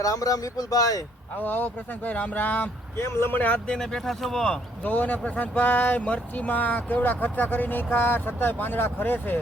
રામ રામ વિપુલભાઈ. આવો આવો પ્રશાંતભાઈ રામ રામ. કેમ લમણે હાથ દઈને બેઠા છો બો જોવો ને પ્રશાંતભાઈ મરચીમાં કેવડા ખર્ચા કરી નાખ્યા છતાંય પાંદડા ખરે છે.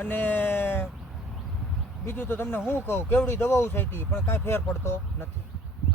અને બીજું તો તમને હું કહું કેવડી દવાઓ છે પણ કાંઈ ફેર પડતો નથી.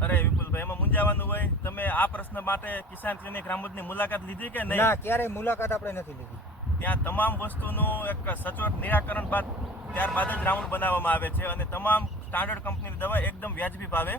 અરે વિપુલભાઈ એમાં મૂંઝાવાનું હોય? તમે આ પ્રશ્ન માટે કિસાન ક્લિનિક રામોદની મુલાકાત લીધી કે નહીં? ના ક્યારેય મુલાકાત આપણે નથી લીધી. ત્યાં તમામ વસ્તુનું એક સચોટ નિરાકરણ બાદ ત્યારબાદ જ રાઉન્ડ બનાવવામાં આવે છે અને તમામ સ્ટાન્ડર્ડ કંપનીની દવા એકદમ વ્યાજબી ભાવે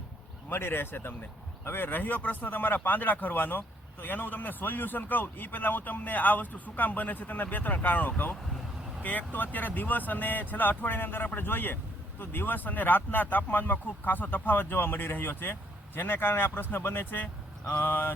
મળી રહેશે તમને. હવે રહ્યો પ્રશ્ન તમારા પાંદડા ખરવાનો તો એનું હું તમને સોલ્યુશન કહું. એ પહેલાં હું તમને આ વસ્તુ શું કામ બને છે તેના બે ત્રણ કારણો કહું. કે એક તો અત્યારે દિવસ અને છેલ્લા અઠવાડિયાની અંદર આપણે જોઈએ તો દિવસ અને રાતના તાપમાનમાં ખૂબ ખાસો તફાવત જોવા મળી રહ્યો છે. જેને કારણે આ પ્રશ્ન બને છે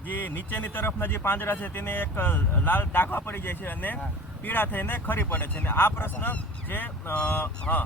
જે નીચેની તરફના જે પાંદડા છે તેને એક લાલ ડાઘા પડી જાય છે અને પીળા થઈને ખરી પડે છે. અને આ પ્રશ્ન જે હા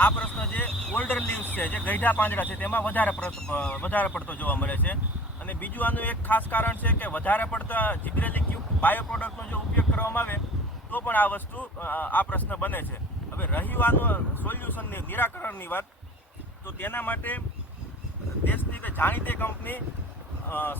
આ પ્રશ્ન જે ઓલ્ડર લીવ્સ છે, જે ગઈઢા પાંદડા છે, તેમાં વધારે વધારે પડતો જોવા મળે છે. અને બીજું આનું એક ખાસ કારણ છે કે વધારે પડતા જીગ્રેલિક બાયો પ્રોડક્ટનો જો ઉપયોગ કરવામાં આવે, તો પણ આ વસ્તુ આ પ્રશ્ન બને છે. હવે રહી આનું સોલ્યુશનની નિરાકરણની વાત, તો તેના માટે દેશની એક જાણીતી કંપની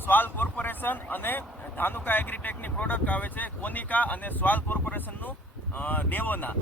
સ્વાલ કોર્પોરેશન અને ધાનુકા એગ્રીટેકની પ્રોડક્ટ આવે છે, કોનિકા અને સ્વાલ કોર્પોરેશનનું દેવોના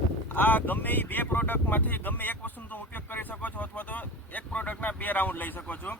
આ ગમે એ બે પ્રોડક્ટમાંથી ગમે એક વસ્તુનો તમે ઉપયોગ કરી શકો છો અથવા તો એક પ્રોડક્ટના બે રાઉન્ડ લઈ શકો છો.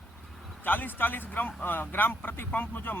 ચાલીસ ચાલીસ ગ્રામ ગ્રામ પ્રતિ પંપનું જો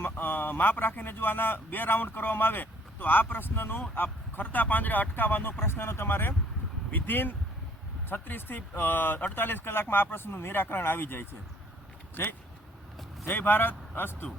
માપ રાખીને જો આના બે રાઉન્ડ કરવામાં આવે, તો આ પ્રશ્નનું, આ ખરતા પાંજરે અટકાવવાનો પ્રશ્નનો તમારે વિધિન છત્રીસથી અડતાલીસ કલાકમાં આ પ્રશ્નનું નિરાકરણ આવી જાય છે. જય જય ભારત અસ્તુ.